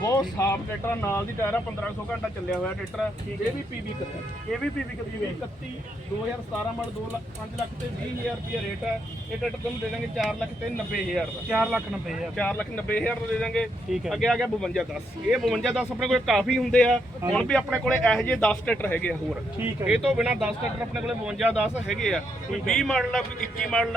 ਬਹੁਤ ਸਾਫ਼ ਟਰੈਕਟਰ ਆ, ਨਾਲ ਦੀ ਟਾਇਰ ਆ 1500 ਘੰਟਾ ਚੱਲਿਆ ਹੋਇਆ ਟਰੈਕਟਰ ਇਹ ਵੀ ਪੀਵੀ 31 ਇਹ ਵੀ PV PV 31 2017 model 2 lakh 5 lakh ਤੇ 20000 ਰੁਪਏ ਰੇਟ ਹੈ ਇਹ ਟਰੈਕਟਰ ਤੁਹਾਨੂੰ ਦੇ ਦਾਂਗੇ 4 ਲੱਖ ਤੇ 90000 ਦਾ। 4 ਲੱਖ 90 ਹਜ਼ਾਰ। 4 ਲੱਖ 90000 ਦਾ ਦੇ ਦਾਂਗੇ। ਠੀਕ ਹੈ। ਅੱਗੇ ਆ ਗਿਆ 52 10 ਇਹ 52 10 ਆਪਣੇ ਕੋਲ ਕਾਫੀ ਹੁੰਦੇ ਆ। ਹੁਣ ਵੀ ਆਪਣੇ ਕੋਲੇ ਇਹੋ ਜਿਹੇ 10 ਟਰੈਕਟਰ ਹੈਗੇ ਆ ਹੋਰ। ਠੀਕ ਹੈ। ਇਹ ਤੋਂ ਬਿਨਾ 10 ਟਰੈਕਟਰ ਆਪਣੇ ਕੋਲੇ 52 10 ਹੈਗੇ ਆ। ਕੋਈ 20 ਮਾਡਲ ਆ ਕੋਈ 21 ਮਾਡਲ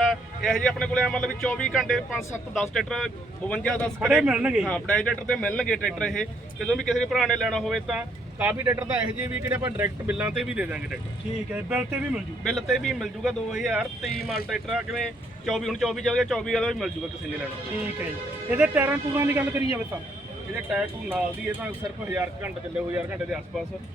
ਆ। ਇਹੋ ਜਿਹੇ ਆਪਣੇ ਕੋਲੇ ਆ ਮਤਲਬ ਵੀ 24 ਘੰਟੇ 5 7 10 ਟਰੈਕਟਰ 52 10 ਖੜੇ ਮਿਲਣਗੇ। ਹਾਂ ਬੜਾਈ ਟਰੈਕਟਰ ਤੇ ਮਿਲਣਗੇ ਟਰੈਕਟਰ ਇਹ ਜਦੋਂ ਵੀ ਕਿਸੇ ਦੇ ਭਰਾ ਨੇ ਲੈਣਾ ਹੋਵੇ ਤਾਂ ਕਾਫੀ ਟਰੈਕਟਰ ਤਾਂ ਇਹੋ ਜਿਹੇ ਵੀ ਕਿਹੜੇ ਆਪਾਂ ਡਾਇਰੈਕਟ ਬਿੱਲਾਂ ਤੇ ਵੀ ਦੇ ਦਾਂਗੇ ਟਰੈਕਟਰ। ਠੀਕ ਹੈ ਬਿੱਲ ਤੇ ਵੀ ਮਿਲ ਜੂ। ਬਿੱਲ ਤੇ ਵੀ ਮਿਲ ਜੂਗਾ 2023 ਮਾਡਲ ਟਰੈਕਟਰ ਆ ਕਿਵੇਂ 24 ਹੁਣ 24 ਚੱਲ ਗਿਆ 24 ਵਾਲਾ ਵੀ ਮਿਲ ਜੂਗਾ ਕਿਸੇ ਨੇ ਲੈਣਾ ਠੀਕ ਹੈ ਜੀ। ਇਹਦੇ ਟਾਇਰਾਂ ਟੂਰਾਂ ਦੀ ਗੱਲ ਕਰੀ ਜਾਵੇ ਤਾਂ। ਇਹਦੇ ਟਾਇਰ ਟੂ ਨਾਲ ਦੀ ਇਹ ਤਾਂ ਸਿਰਫ 1000 ਘੰਟੇ ਚੱਲੇ ਹੋ 1000 ਘੰਟੇ ਦੇ ਆਸ-ਪਾਸ।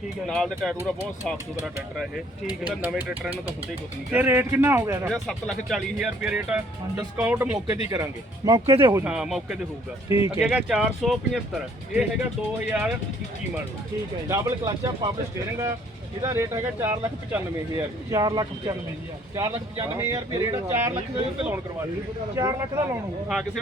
ਠੀਕ ਹੈ। ਨਾਲ ਦੇ ਟਾਇਰ ਟੂਰਾ ਬਹੁਤ ਸਾਫ਼ ਸੁਥਰਾ ਟਰੈਕਟਰ ਹੈ ਇਹ। ਠੀਕ ਹੈ। ਇਹਦਾ ਨਵੇਂ ਟਰੈਕਟਰ ਇਹਨਾਂ ਤਾਂ ਹੁੰਦੇ ਹੀ ਕੁਝ ਨਹੀਂ ਤੇ ਰੇਟ ਕਿੰਨਾ ਹੋ ਗਿਆ ਇਹਦਾ? ਇਹਦਾ 7 ਲੱਖ 40 ਹਜ਼ਾਰ ਰੁਪਏ ਰੇਟ ਆ। ਡਿਸਕਾਊਂਟ ਮੌਕੇ ਤੇ ਹੀ ਕਰਾਂਗੇ। ਮੌਕੇ ਤੇ ਹੋ ਜੂ। ਹਾਂ ਮੌਕੇ ਤੇ ਹੋਊਗਾ। ਠੀਕ ਅੱਗੇ ਹੈਗਾ 475 ਇਹ ਹੈਗਾ 2021 ਮਾਡਲ। ਠੀਕ ਹੈ ਡਬਲ ਕਲਚ ਆ ਪਾਵਰ ਸਟੀਅਰਿੰਗ ਆ। ਇਹਦਾ ਰੇਟ ਹੈਗਾ 4 ਲੱਖ 95000 4 ਲੱਖ 95 ਹਜ਼ਾਰ। 4 ਲੱਖ 95000 ਰੁਪਏ ਰੇਟ ਆ 4 ਲੱਖ ਦੇ ਉੱਤੇ ਲੋਨ ਕਰਵਾ ਦੇ 4 ਲੱਖ ਦਾ ਲੋਨ ਹੋਊ ਹਾਂ ਕਿਸੇ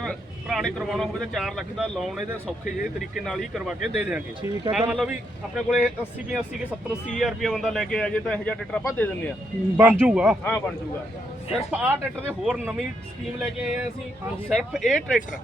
ਨੇ ਕਰਵਾਉਣਾ ਹੋਵੇ ਤਾਂ 4 ਲੱਖ ਦਾ ਲੋਨ ਇਹਦੇ ਸੌਖੇ ਜਿਹੇ ਤਰੀਕੇ ਨਾਲ ਹੀ ਕਰਵਾ ਕੇ ਦੇ ਦੇਵਾਂਗੇ ਠੀਕ ਹੈ ਮੰਨ ਲਓ ਵੀ ਆਪਣੇ ਕੋਲੇ 80 ਵੀ 80 ਕੇ 70 80000 ਰੁਪਏ ਬੰਦਾ ਲੈ ਕੇ ਆ ਜੇ ਤਾਂ ਇਹੋ ਜਿਹਾ ਟਰੈਕਟਰ ਆਪਾਂ ਦੇ ਦਿੰਦੇ ਆ। ਬਣ ਜੂਗਾ। ਹਾਂ ਬਣ ਜੂਗਾ। ਸਿਰਫ ਆਹ ਟਰੈਕਟਰ ਦੇ ਹੋਰ ਨਵੀਂ ਸਕੀਮ ਲੈ ਕੇ ਆਏ ਆ ਅਸੀਂ। ਸਿਰਫ ਇਹ ਟਰੈਕਟਰ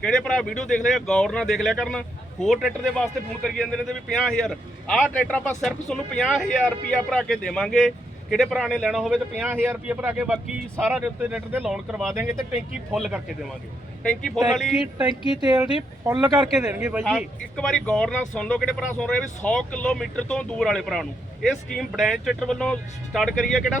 ਕਿਹੜੇ ਭਰਾ ਵੀਡੀਓ ਦੇਖ ਲਿਆ ਗੌਰ ਨਾਲ ਦੇਖ ਲਿਆ ਕਰਨ। ਹੋਰ ਟਰੈਕਟਰ ਦੇ ਵਾਸਤੇ ਫੋਨ ਕਰੀ ਜਾਂਦੇ ਨੇ ਤੇ ਵੀ 50000 ਆਹ ਟਰੈਕਟਰ ਆਪਾਂ ਸਿਰਫ ਤੁਹਾਨੂੰ 50000 ਰੁਪਿਆ ਭਰਾ ਕੇ ਦੇਵਾਂਗੇ। ਕਿਹੜੇ ਭਰਾ ਨੇ ਲੈਣਾ ਹੋਵੇ ਤਾਂ 50000 ਰੁਪਏ ਭਰਾ ਕੇ ਬਾਕੀ ਸਾਰਾ ਟਰੈਕਟਰ ਦੇ ਲੋਨ ਕਰਵਾ ਦੇਵਾਂਗੇ ਤੇ ਟੈਂਕੀ ਫੁੱਲ ਕਰਕੇ ਦੇਵਾਂਗੇ। ਟੈਂਕੀ ਫੁੱਲ ਵਾਲੀ ਟੈਂਕੀ ਟੈਂਕੀ ਤੇਲ ਦੀ ਫੁੱਲ ਕਰਕੇ ਦੇਣਗੇ ਬਾਈ ਜੀ। ਇੱਕ ਵਾਰੀ ਗੌਰ ਨਾਲ ਸੁਣ ਲਓ ਕਿਹੜੇ ਭਰਾ ਸੁਣ ਰਹੇ ਵੀ 100 ਕਿਲੋਮੀਟਰ ਤੋਂ ਦੂਰ ਵਾਲੇ ਭਰਾ ਨੂੰ। ਇਹ ਸਕੀਮ ਬ੍ਰਾਂਚ ਟਰੈਕਟਰ ਵੱਲੋਂ ਸਟਾਰਟ ਕਰੀ ਹੈ ਕਿਹੜਾ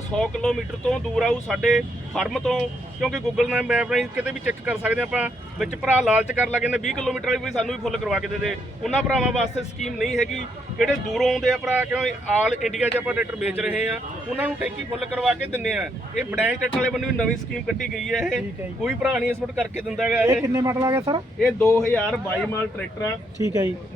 100 ਕਿਲੋਮੀਟਰ ਤੋਂ ਦੂਰ ਆਊ ਸਾਡੇ ਫਰਮ ਤੋਂ ਕਿਉਂਕਿ ਗੂਗਲ ਨਾਲ ਮੈਪ ਰਾਹੀਂ ਕਿਤੇ ਵੀ ਚੈੱਕ ਕਰ ਸਕਦੇ ਆਪਾਂ ਵਿੱਚ ਭਰਾ ਲਾਲਚ ਕਰ ਲੱਗੇ ਨੇ 20 ਕਿਲੋਮੀਟਰ ਵਾਲੀ ਵੀ ਸਾਨੂੰ ਵੀ ਫੁੱਲ ਕਰਵਾ ਕੇ ਦੇ ਦੇ। ਉਹਨਾਂ ਭਰਾਵਾਂ ਵਾਸਤੇ ਸਕੀਮ ਨਹੀਂ ਹੈਗੀ ਜਿਹੜੇ ਦੂਰੋਂ ਆਉਂਦੇ ਆ ਭਰਾ ਕਿਉਂ ਆਲ ਇੰਡੀਆ 'ਚ ਆਪਾਂ ਟਰੈਕਟਰ ਵੇਚ ਰਹੇ ਆ ਉਹਨਾਂ ਨੂੰ ਟੈਂਕੀ ਫੁੱਲ ਕਰਵਾ ਕੇ ਦਿੰਨੇ ਆ ਇਹ ਬ੍ਰਾਂਚ ਟਰੈਕਟਰ ਵਾਲੇ ਬੰਦੇ ਵੀ ਨਵੀਂ ਸਕੀਮ ਕੱਢੀ ਗਈ ਹੈ ਇਹ। ਕੋਈ ਭਰਾ ਨਹੀਂ ਸਪੋਰਟ ਕਰਕੇ ਦਿੰਦਾ ਹੈਗਾ ਇਹ ਕਿੰਨੇ ਮਾਡਲ ਆ ਗਿਆ ਸਰ? ਇਹ 2022 ਮਾਡਲ ਟਰੈਕਟਰ ਆ। ਠੀਕ ਹੈ ਜੀ।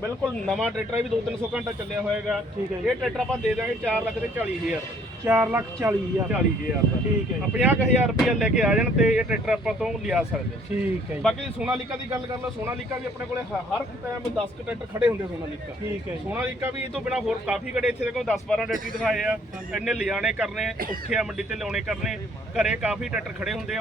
ਬਿਲਕੁਲ ਨਵਾਂ ਟਰੈਕਟਰ ਵੀ 2-300 ਘੰਟਾ ਚੱਲਿਆ ਹੋਏਗਾ ਇਹ ਟਰੈਕਟਰ ਆਪਾਂ ਦੇ ਦਾਂਗੇ 4 ਲੱਖ ਤੇ 40000 4 ਲੱਖ 40 ਹਜ਼ਾਰ। 40000 ਦਾ। ਠੀਕ ਹੈ ਜੀ। 50000 ਰੁਪਏ ਲੈ ਕੇ ਆ ਜਾਣ ਤੇ ਇਹ ਟਰੈਕਟਰ ਆਪਾਂ ਤੋਂ ਲਿਆ ਸਕਦੇ ਹਾਂ। ਠੀਕ ਹੈ ਜੀ। ਬਾਕੀ ਸੋਨਾਲੀਕਾ ਦੀ ਗੱਲ ਕਰ ਲਓ ਸੋਨਾਲੀਕਾ ਵੀ ਆਪਣੇ ਕੋਲੇ ਹ- ਹਰ ਟਾਈਮ 10 ਕੁ ਟਰੈਕਟਰ ਖੜੇ ਹੁੰਦੇ ਸੋਨਾਲੀਕਾ। ਠੀਕ ਹੈ ਜੀ। ਸੋਨਾਲੀਕਾ ਵੀ ਇਹ ਤੋਂ ਬਿਨਾ ਹੋਰ ਕਾਫੀ ਖੜੇ ਇੱਥੇ ਦੇਖੋ 10 12 ਟਰੈਕਟਰ ਦਿਖਾਏ ਆ ਇੰਨੇ ਲਿਜਾਣੇ ਕਰਨੇ ਔਖੇ ਆ ਮੰਡੀ ਤੇ ਲਿਆਉਣੇ ਕਰਨੇ ਘਰੇ ਕਾਫੀ ਟਰੈਕਟਰ ਖੜੇ ਹੁੰਦੇ ਆ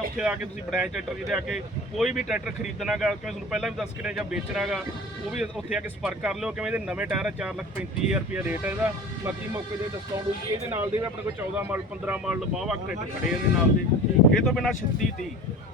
ਉੱਥੇ ਆ ਕੇ ਤੁਸੀਂ ਬ੍ਰਾਂਚ ਟਰੈਕਟਰ ਜਿਹਦੇ ਆ ਕੇ ਕੋਈ ਵੀ ਟਰੈਕਟਰ ਖਰੀਦਣਾਗਾ ਕਿਵੇਂ ਤੁਹਾਨੂੰ ਪਹਿਲਾਂ ਵੀ ਦੱਸ ਕੇ ਜਾਂ ਵੇਚਣਾਗਾ ਉਹ ਵੀ ਉੱਥੇ ਆ ਕੇ ਸੰਪਰਕ ਕਰ ਲਿਓ ਕਿਵੇਂ ਇਹਦੇ ਨਵੇਂ ਟਾਇਰ ਆ 4 ਲੱਖ 35000 ਰੁਪਏ ਰੇਟ ਹੈ ਇਹਦਾ। ਬਾਕੀ ਮੌਕੇ ਤੇ ਡਿਸਕਾਊਂਟ ਹੋਊਗੀ ਇਹਦੇ ਨਾਲ ਦੇ ਵੀ ਆਪਣੇ ਕੋਲ 14 ਮਾਡਲ 15 ਮਾਡਲ ਬਾਵਾ ਟਰੈਕਟਰ ਖੜੇ ਆ ਇਹਦੇ ਨਾਲ ਦੇ। ਇਹ ਤੋਂ ਬਿਨਾ 36 30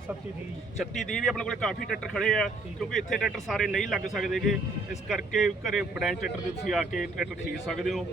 37 ਦੀ 36 ਦੀ ਵੀ ਆਪਣੇ ਕੋਲੇ ਕਾਫੀ ਟਰੈਕਟਰ ਖੜੇ ਆ ਕਿਉਂਕਿ ਇੱਥੇ ਟਰੈਕਟਰ ਸਾਰੇ ਨਹੀਂ ਲੱਗ ਸਕਦੇਗੇ ਇਸ ਕਰਕੇ ਘਰੇ ਬ੍ਰਾਂਚ ਟਰੈਕਟਰ ਦੇ ਤੁਸੀਂ ਆ ਕੇ ਟਰੈਕਟਰ ਖਰੀਦ ਸਕਦੇ ਹੋ।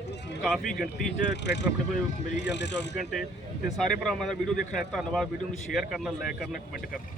ਕਾਫੀ ਗਿਣਤੀ 'ਚ ਟਰੈਕਟਰ ਆਪਣੇ ਕੋਲੇ ਮਿਲੀ ਜਾਂਦੇ 24 ਘੰਟੇ। ਤੇ ਸਾਰੇ ਭਰਾਵਾਂ ਦਾ ਵੀਡੀਓ ਦੇਖਣਾ ਧੰਨਵਾਦ। ਵੀਡੀਓ ਨੂੰ ਸ਼ੇਅਰ ਕਰਨਾ ਲਾਈਕ ਕਰਨਾ ਕਮੈਂਟ ਕਰਨਾ।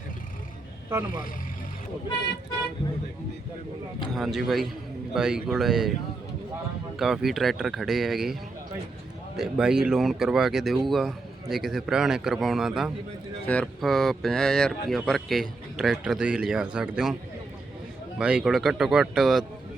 ਧੰਨਵਾਦ। ਹਾਂਜੀ ਬਾਈ ਬਾਈ ਕੋਲੇ ਕਾਫੀ ਟਰੈਕਟਰ ਖੜੇ ਹੈਗੇ। ਤੇ ਬਾਈ ਲੋਨ ਕਰਵਾ ਕੇ ਦੇਊਗਾ। ਜੇ ਕਿਸੇ ਭਰਾ ਨੇ ਕਰਵਾਉਣਾ ਤਾਂ ਸਿਰਫ 50000 ਰੁਪਇਆ ਭਰ ਕੇ ਟਰੈਕਟਰ ਤੁਸੀਂ ਲਿਜਾ ਸਕਦੇ ਹੋ। ਬਾਈ ਕੋਲ ਘੱਟੋ ਘੱਟ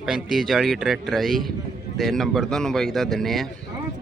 35 40 ਟਰੈਕਟਰ ਹੈ ਜੀ। ਤੇ ਨੰਬਰ ਤੁਹਾਨੂੰ ਬਾਈ ਦਾ ਦਿੰਨੇ ਆ।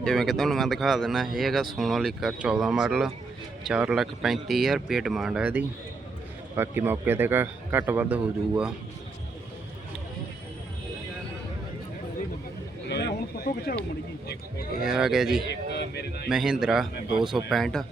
ਜਿਵੇਂ ਕਿ ਤੁਹਾਨੂੰ ਮੈਂ ਦਿਖਾ ਦਿੰਨਾ, ਇਹ ਹੈਗਾ ਸੋਨਾਲੀਕਾ 14 ਮਾਡਲ 4 ਲੱਖ 35000 ਰੁਪਏ ਡਿਮਾਂਡ ਹੈ ਇਹਦੀ। ਬਾਕੀ ਮੌਕੇ ਤੇ ਘ- ਘੱਟ ਵੱਧ ਹੋ ਜਾਊਗਾ ਮੈਂ ਹੁਣ ਫੋਟੋ ਖਿਚਾ ਲਓ ਮੜੀ ਜੀ ਇਹ ਆ ਗਿਆ ਜੀ ਮਹਿੰਦਰਾ 265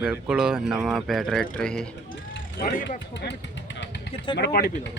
ਬਿਲਕੁਲ ਨਵਾਂ ਪਿਆ ਟਰੈਕਟਰ ਇਹ ਮੇਰਾ ਪਾਣੀ ਪੀ ਲਓ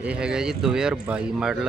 ਇਹ ਹੈਗਾ ਜੀ 2022 ਮਾਡਲ।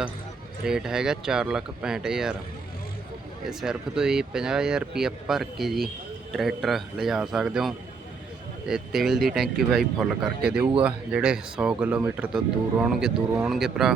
ਰੇਟ ਹੈਗਾ 465000 ਇਹ ਸਿਰਫ ਤੁਸੀਂ 50000 ਰੁਪਏ ਭਰ ਕੇ ਜੀ ਟਰੈਕਟਰ ਲਿਜਾ ਸਕਦੇ ਹੋ। ਤੇ ਤੇਲ ਦੀ ਟੈਂਕੀ ਬਾਈ ਫੁੱਲ ਕਰਕੇ ਦੇਊਗਾ। ਜਿਹੜੇ 100 ਕਿਲੋਮੀਟਰ ਤੋਂ ਦੂਰ ਆਉਣਗੇ ਦੂਰ ਆਉਣਗੇ ਭਰਾ।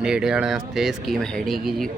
ਨੇੜੇ ਵਾਲਿਆਂ ਵਾਸਤੇ ਇਹ ਸਕੀਮ ਹੈ ਨਹੀਂ ਗੀ ਜੀ।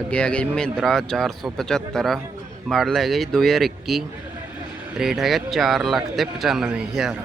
ਅੱਗੇ ਆ ਗਿਆ ਜੀ ਮਹਿੰਦਰਾ 475 ਮਾਡਲ ਹੈਗਾ ਜੀ 2021 ਰੇਟ ਹੈਗਾ 4 ਲੱਖ ਤੇ 95000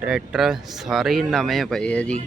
ਟਰੈਕਟਰ ਸਾਰੇ ਹੀ ਨਵੇਂ ਪਏ ਆ ਜੀ।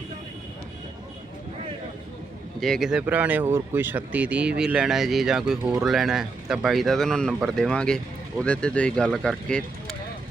ਜੇ ਕਿਸੇ ਭਰਾ ਨੇ ਹੋਰ ਕੋਈ 36 30 ਵੀ ਲੈਣਾ ਹੈ ਜੀ ਜਾਂ ਕੋਈ ਹੋਰ ਲੈਣਾ ਹੈ, ਤਾਂ ਬਾਈ ਦਾ ਤੁਹਾਨੂੰ ਨੰਬਰ ਦੇਵਾਂਗੇ। ਉਹਦੇ ਤੇ ਤੁਸੀਂ ਗੱਲ ਕਰਕੇ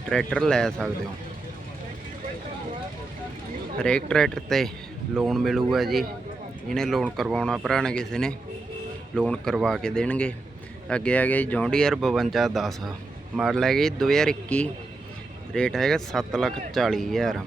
ਟਰੈਕਟਰ ਲੈ ਸਕਦੇ ਹੋ। ਹਰੇਕ ਟਰੈਕਟਰ ਤੇ ਲੋਨ ਮਿਲੂਗਾ ਜੀ। ਇਹਨੇ ਲੋਨ ਕਰਵਾਉਣਾ ਭਰਾ ਨੇ ਕਿਸੇ ਨੇ। ਲੋਨ ਕਰਵਾ ਕੇ ਦੇਣਗੇ। ਅੱਗੇ ਆ ਗਿਆ ਜੀ ਜੌਂਡੀਅਰ 5210 ਮਾਡਲ ਹੈਗਾ ਜੀ 2021 ਰੇਟ ਹੈਗਾ 7 ਲੱਖ 40 ਹਜ਼ਾਰ।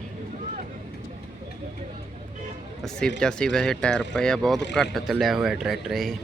80 85 ਵੈਸੇ ਟਾਇਰ ਪਏ ਆ, ਬਹੁਤ ਘੱਟ ਚੱਲਿਆ ਹੋਇਆ ਟਰੈਕਟਰ ਇਹ।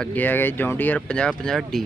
ਅੱਗੇ ਆ ਗਿਆ ਜੀ ਜੌਂਡੀਅਰ 50 50 ਡੀ।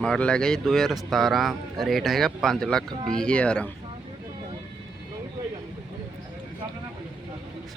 ਮਾਡਲ ਹੈਗਾ ਜੀ 2017 ਰੇਟ ਹੈਗਾ 5 ਲੱਖ 20 ਹਜ਼ਾਰ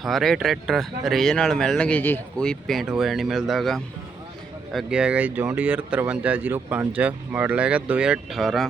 ਸਾਰੇ ਟਰੈਕਟਰ ਰੇਜ ਨਾਲ ਮਿਲਣਗੇ ਜੀ, ਕੋਈ ਪੇਂਟ ਹੋਇਆ ਨਹੀਂ ਮਿਲਦਾਗਾ। ਅੱਗੇ ਹੈਗਾ ਜੀ ਜੌਂਡੀਅਰ 5305 ਮਾਡਲ ਹੈਗਾ 2018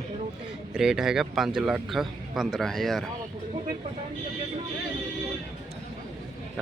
ਰੇਟ ਹੈਗਾ 5 ਲੱਖ 15 ਹਜ਼ਾਰ।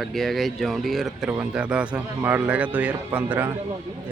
ਅੱਗੇ ਹੈਗਾ ਜੀ ਜੌਂਡੀਅਰ 5310 ਮਾਡਲ ਹੈਗਾ 2015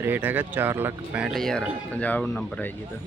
ਰੇਟ ਹੈਗਾ 4 ਲੱਖ 65 ਹਜ਼ਾਰ। ਪੰਜਾਬ ਨੰਬਰ ਹੈ ਜੀ ਇਹਦਾ।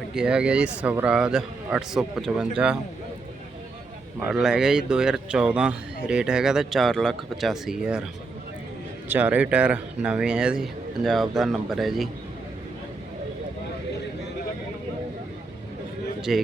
ਅੱਗੇ ਆ ਜੀ ਸਵਰਾਜ 855 ਮਾਡਲ ਹੈਗਾ ਜੀ 2014 ਰੇਟ ਹੈਗਾ ਤਾਂ 4 ਲੱਖ 85 ਹਜ਼ਾਰ। ਚਾਰੇ ਟਾਇਰ ਨਵੇਂ ਹੈ ਇਹਦੇ ਪੰਜਾਬ ਦਾ ਨੰਬਰ ਹੈ ਜੀ।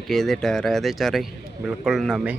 ਕੇ ਦੇ ਟਾਇਰ ਹੈ ਇਹਦੇ ਚਾਰੇ, ਬਿਲਕੁਲ ਨਵੇਂ।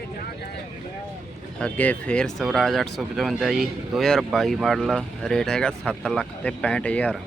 ਅੱਗੇ ਫੇਰ ਸਵਰਾਜ 855 ਜੀ 2022 ਮਾਡਲ, ਰੇਟ ਹੈਗਾ 7 ਲੱਖ ਤੇ 65 ਹਜ਼ਾਰ।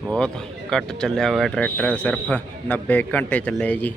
ਬਹੁਤ ਘੱਟ ਚੱਲਿਆ ਹੋਇਆ ਟਰੈਕਟਰ, ਸਿਰਫ 90 ਘੰਟੇ ਚੱਲੇ ਜੀ।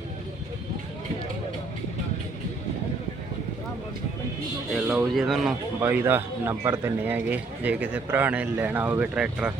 ਲਓ ਜੀ ਤੁਹਾਨੂੰ ਬਾਈ ਦਾ ਨੰਬਰ ਦਿੰਨੇ ਹੈਗੇ। ਜੇ ਕਿਸੇ ਭਰਾ ਨੇ ਲੈਣਾ ਹੋਵੇ ਟਰੈਕਟਰ,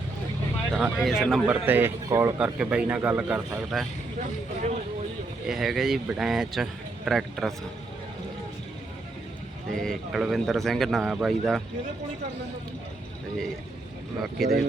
ਤਾਂ ਇਸ ਨੰਬਰ ਤੇ ਕਾਲ ਕਰਕੇ ਬਾਈ ਨਾਲ ਗੱਲ ਕਰ ਸਕਦਾ ਇਹ ਹੈਗਾ ਜੀ ਬੜੈਚ ਟਰੈਕਟਰਸ। ਤੇ ਕੁਲਵਿੰਦਰ ਸਿੰਘ ਨਾਂ ਬਾਈ ਦਾ। ਤੇ ਬਾਕੀ ਦੇ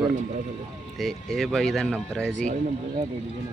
ਤੇ ਇਹ ਬਾਈ ਦਾ ਨੰਬਰ ਹੈ ਜੀ।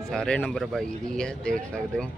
ਸਾਰੇ ਨੰਬਰ ਬਾਈ ਦੀ ਹੈ, ਦੇਖ ਸਕਦੇ ਹੋ।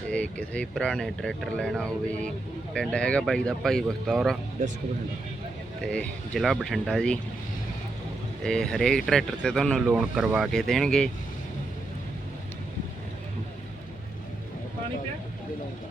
ਤੇ ਕਿਸੇ ਵੀ ਭਰਾ ਨੇ ਟਰੈਕਟਰ ਲੈਣਾ ਹੋਵੇ ਪਿੰਡ ਹੈਗਾ ਬਾਈ ਦਾ ਭਾਈ ਬਖਤੌਰ ਤੇ ਜ਼ਿਲ੍ਹਾ ਬਠਿੰਡਾ ਜੀ। ਤੇ ਹਰੇਕ ਟਰੈਕਟਰ ਤੇ ਤੁਹਾਨੂੰ ਲੋਨ ਕਰਵਾ ਕੇ ਦੇਣਗੇ।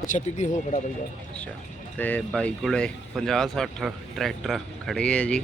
36 ਦੀ ਹੋ ਖੜਾ ਬਈਦਾ ਅੱਛਾ ਤੇ ਬਾਈ ਕੋਲੇ 50 60 ਟਰੈਕਟਰ ਖੜੇ ਹੈ ਜੀ।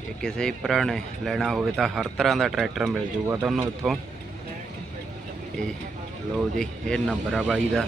ਜੇ ਕਿਸੇ ਭਰਾ ਨੇ ਲੈਣਾ ਹੋਵੇ ਤਾਂ ਹਰ ਤਰ੍ਹਾਂ ਦਾ ਟਰੈਕਟਰ ਮਿਲ ਜੂਗਾ ਤੁਹਾਨੂੰ ਇੱਥੋਂ ਇਹ ਲਓ ਜੀ ਇਹ ਨੰਬਰ ਆ ਬਾਈ ਦਾ।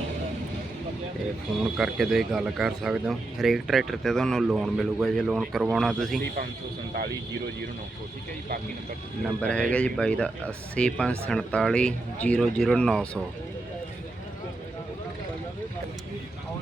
ਤੇ ਫੋਨ ਕਰਕੇ ਤੁਸੀਂ ਗੱਲ ਕਰ ਸਕਦੇ ਹੋ। ਹਰੇਕ ਟਰੈਕਟਰ ਤੇ ਤੁਹਾਨੂੰ ਲੋਨ ਮਿਲੂਗਾ ਜੇ। ਲੋਨ ਕਰਵਾਉਣਾ ਤੁਸੀਂ। 547 00900 ਠੀਕ ਹੈ ਜੀ? ਬਾਕੀ ਨੰਬਰ ਨੰਬਰ ਹੈਗਾ ਜੀ ਬਾਈ ਦਾ 80547 00900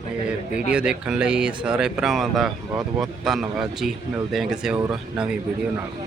ਇਹ ਵੀਡੀਓ ਦੇਖਣ ਲਈ ਸਾਰੇ ਭਰਾਵਾਂ ਦਾ ਬਹੁਤ ਬਹੁਤ ਧੰਨਵਾਦ ਜੀ। ਮਿਲਦੇ ਹਾਂ ਕਿਸੇ ਹੋਰ ਨਵੀਂ ਵੀਡੀਓ ਨਾਲ।